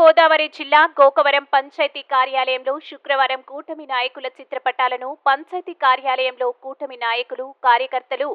గోదావరి జిల్లా గోకవరం పంచాయతీ కార్యాలయంలో శుక్రవారం కూటమి నాయకుల చిత్రపటాలను పంచాయతీ కార్యాలయంలో కూటమి నాయకులు కార్యకర్తలు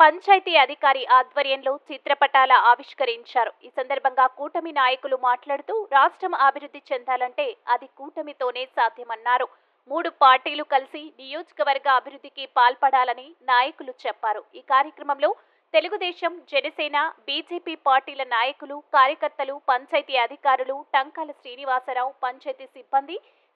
పంచాయతీ అధికారి ఆధ్వర్యంలో చిత్రపటాల ఆవిష్కరించారు. ఈ సందర్భంగా కూటమి నాయకులు మాట్లాడుతూ రాష్ట్రం అభివృద్ధి చెందాలంటే అది కూటమితోనే సాధ్యమన్నారు. మూడు పార్టీలు కలిసి నియోజకవర్గ అభివృద్ధికి పాల్పడాలని నాయకులు చెప్పారు. ఈ కార్యక్రమంలో తెలుగుదేశం జనసేన బీజేపీ పార్టీల నాయకులు కార్యకర్తలు పంచాయతీ అధికారులు టంకాల శ్రీనివాసరావు పంచాయతీ సిబ్బంది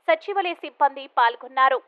సచివాలయ సిబ్బంది పాల్గొన్నారు.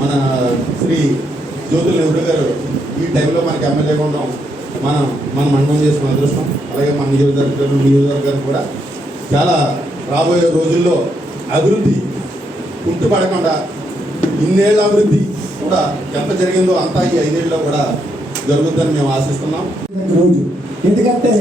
మన శ్రీ జ్యోతుల నెహ్రూ గారు ఈ టైంలో మనకి ఎమ్మెల్యేగా ఉండడం మనం మన మండలం చేసుకున్న అదృష్టం. అలాగే మన నియోజకవర్గం నియోజకవర్గాన్ని కూడా చాలా రాబోయే రోజుల్లో అభివృద్ధి కుంటుపడకుండా ఇన్నేళ్ళ అభివృద్ధి కూడా ఎంత జరిగిందో అంతా ఈ ఐదేళ్ళలో కూడా జరుగుతుందని మేము ఆశిస్తున్నాం. రోజు. ఎందుకంటే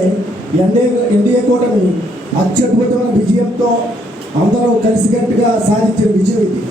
ఎన్డీఏ ఎన్డీఏ కూటమి అత్యద్భుతమైన విజయంతో అందరూ కలిసికట్టుగా సాధించిన విజయం ఇది.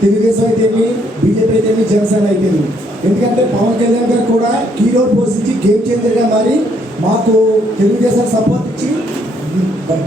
తెలుగుదేశం అయితేమి బీజేపీ అయితేమి జనసేన అయితేమి ఎందుకంటే పవన్ కళ్యాణ్ గారు కూడా రోల్ పోషించి గేమ్ చేంజర్గా మారి మాకు తెలుగుదేశం సపోర్ట్ ఇచ్చి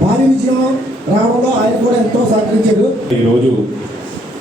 భారీ విజయం రావడంలో ఆయన కూడా ఎంతో సహకరించారు. ఈరోజు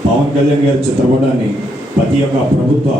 పవన్ కళ్యాణ్ గారి చిత్రపటాన్ని ప్రతి ఒక్క ప్రభుత్వ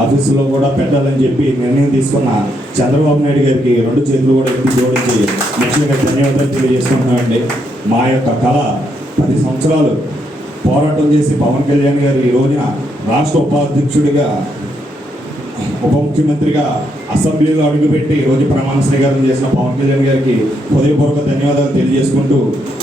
ఆఫీసులో కూడా పెట్టాలని చెప్పి నిర్ణయం తీసుకున్న చంద్రబాబు నాయుడు గారికి రెండు చేతులు కూడా ఎత్తి జోడించి ముఖ్యంగా ధన్యవాదాలు తెలియజేసుకుంటున్నామండి. మా యొక్క కళ పది సంవత్సరాలు పోరాటం చేసి పవన్ కళ్యాణ్ గారు ఈ రోజున రాష్ట్ర ఉపాధ్యక్షుడిగా ఉప ముఖ్యమంత్రిగా అసెంబ్లీలో అడుగుపెట్టి ఈ రోజు ప్రమాణ స్వీకారం చేసిన పవన్ కళ్యాణ్ గారికి హృదయపూర్వక ధన్యవాదాలు తెలియజేసుకుంటూ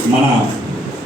మన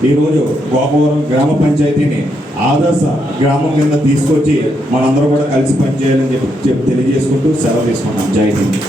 ఈరోజు గోపవరం గ్రామ పంచాయతీని ఆదర్శ గ్రామం కింద తీసుకొచ్చి మనందరూ కూడా కలిసి పనిచేయాలని చెప్పి చెప్పి తెలియజేసుకుంటూ సెలవు తీసుకున్నాం జై హింద్.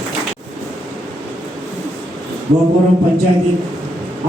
గోపురం పంచాయతీ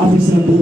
ఆఫీస్ నందు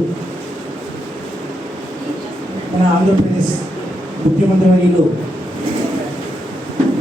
మన ఆంధ్రప్రదేశ్ ముఖ్యమంత్రి వర్యులు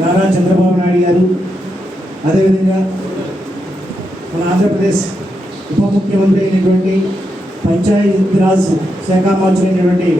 నారా చంద్రబాబు నాయుడు గారు అదేవిధంగా మన ఆంధ్రప్రదేశ్ ఉప ముఖ్యమంత్రి అయినటువంటి పంచాయతీరాజ్ శాఖ మంత్రులైనటువంటి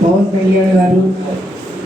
పవన్ కళ్యాణ్ గారు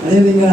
అదేవిధంగా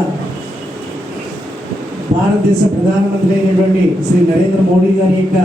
భారతదేశ ప్రధానమంత్రి అయినటువంటి శ్రీ నరేంద్ర మోడీ గారి యొక్క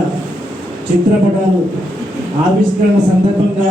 చిత్రపటాలు ఆవిష్కరణ సందర్భంగా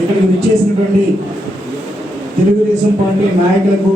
ఇక్కడికి విచ్చేసినటువంటి తెలుగుదేశం పార్టీ నాయకులకు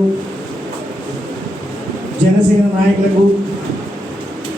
జనసేన నాయకులకు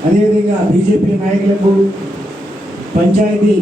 అదేవిధంగా బీజేపీ నాయకులకు పంచాయతీ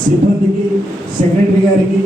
సిబ్బందికి సెక్రటరీ గారికి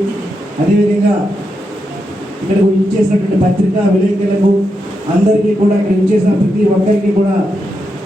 అదేవిధంగా ఇక్కడ ఇచ్చేసినటువంటి పత్రికా విలేకరులకు అందరికీ కూడా ఇక్కడ ఇచ్చేసిన ప్రతి ఒక్కరికి కూడా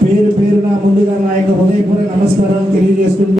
పేరు పేరున ముందుగా నా యొక్క హృదయపూర్వక నమస్కారాలు తెలియజేసుకుంటూ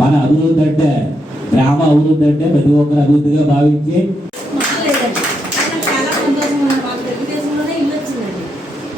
మన అభివృద్ధి అంటే గ్రామ అభివృద్ధి అంటే ప్రతి ఒక్కరు అభివృద్ధిగా భావించి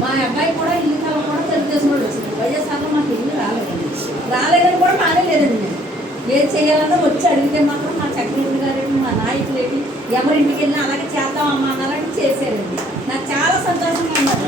మా అబ్బాయి కూడా ఇల్లు కాలం కూడా తెలుగుదేశంలో వచ్చింది. వైఎస్ఆర్లో మాకు ఇల్లు రాలేదండి రాలేదని కూడా మానేలేదండి నేను ఏం చేయాలన్నా వచ్చి అడిగితే మాత్రం మా చక్రవర్తి గారు మా నాయకులు ఏంటి ఎవరింటికి వెళ్ళినా అలాగే చేద్దాం అమ్మా అలాంటి చేశారండి. నాకు చాలా సంతోషంగా ఉన్నారు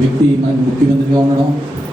వ్యక్తి మనకి ముఖ్యమంత్రిగా ఉండడం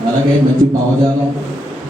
అలాగే మంచి భావజాలం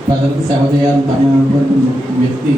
ప్రజలకు సేవ చేయాలని తనటువంటి వ్యక్తి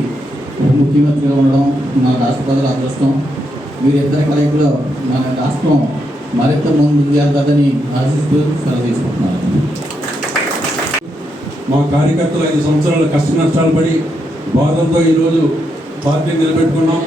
ముఖ్యమంత్రిగా ఉండడం మా రాష్ట్ర ప్రజల అదృష్టం. వీరిద్దరి కలయికలో మన రాష్ట్రం మరింత ముందుకు వెళ్తుందని ఆశిస్తూ సెలవు తీసుకుంటున్నారు మా కార్యకర్తలు ఐదు సంవత్సరాలు కష్ట నష్టాలు పడి బాధలతో ఈరోజు పార్టీని నిలబెట్టుకున్నాం.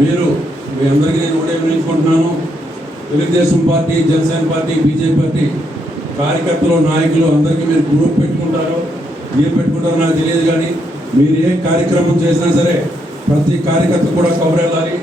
మీరు మీ అందరికీ నేను ఒకటే వినించుకుంటున్నాను Telugu Desam party Janasena party BJP party కార్యకర్తలు నాయకులు అందరికీ మీరు గ్రూప్ పెట్టుకుంటారో. ఏం పెట్టుకుంటారో నాకు తెలియదు కానీ మీరు ఏ కార్యక్రమం చేసినా సరే ప్రతి కార్యకర్త కూడా కవర్ వెళ్ళాలి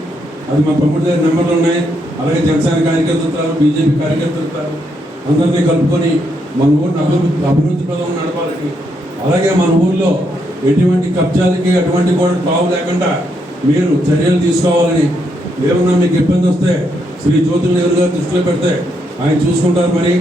అది మా ప్రముఖ దగ్గర నెంబర్లు ఉన్నాయి. అలాగే జనసేన కార్యకర్తలు ఉంటారు బీజేపీ కార్యకర్తలు ఇస్తారు అందరినీ కలుపుకొని మన ఊరిని అభివృద్ధి అభివృద్ధి పదం నడపాలని. అలాగే మన ఊళ్ళో ఎటువంటి కబ్జాలకి అటువంటి కూడా తావు లేకుండా మీరు చర్యలు తీసుకోవాలని ఏమన్నా మీకు ఇబ్బంది వస్తే శ్రీ జ్యోతుల నెహ్రూ గారు దృష్టిలో పెడితే ఆయన చూసుకుంటారు మరి.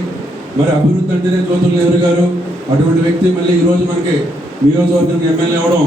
మరి అభివృద్ధి అంటేనే జ్యోతుల నెహ్రూ గారు. అటువంటి వ్యక్తి మళ్ళీ ఈరోజు మనకి నియోజకవర్గం ఎమ్మెల్యే అవ్వడం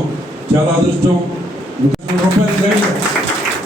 చాలా అదృష్టం. రూపాయలు జరగదు.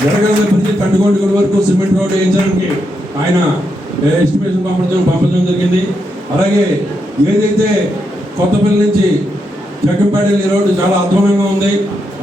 ప్రతి నుంచి వరకు సిమెంట్ రోడ్డు వేయించడానికి ఆయన ఎస్టిమేషన్ పంపించడం పంపించడం జరిగింది. అలాగే ఏదైతే కొత్తపల్లి నుంచి జగ్గంపేట ఈ రోడ్డు చాలా అద్భుతంగా ఉంది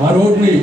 ఆ రోడ్ని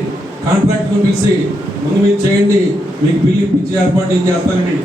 కాంట్రాక్ట్ను పిలిచి ముందు మీరు చేయండి మీకు బిల్లు ఇప్పించి ఏర్పాటు ఏం చేస్తానని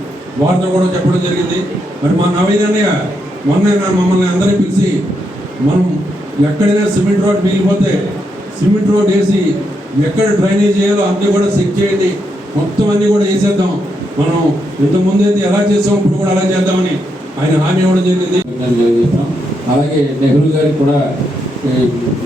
వారితో కూడా చెప్పడం జరిగింది. మరి మా నవీన్ అన్నయ్య మొన్న నా మమ్మల్ని అందరినీ పిలిచి మనం ఎక్కడైనా సిమెంట్ రోడ్ మిగిలిపోతే సిమెంట్ రోడ్ వేసి ఎక్కడ డ్రైనేజ్ చేయాలో అన్నీ కూడా చెక్ చేయండి. మొత్తం అన్నీ కూడా వేసేద్దాం. మనం ఇంతకుముందు అయితే ఎలా చేసాం ఇప్పుడు కూడా అలా చేద్దామని ఆయన హామీ ఇవ్వడం జరిగింది. అలాగే నెహ్రూ గారికి కూడా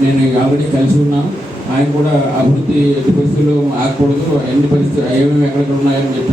నేను ఆల్రెడీ కలిసి ఉన్నాను. ఆయన కూడా అభివృద్ధి ఎట్టి పరిస్థితుల్లో ఆగకూడదు. ఎన్ని పరిస్థితులు ఏమేమి ఎక్కడెక్కడ ఉన్నాయని చెప్పి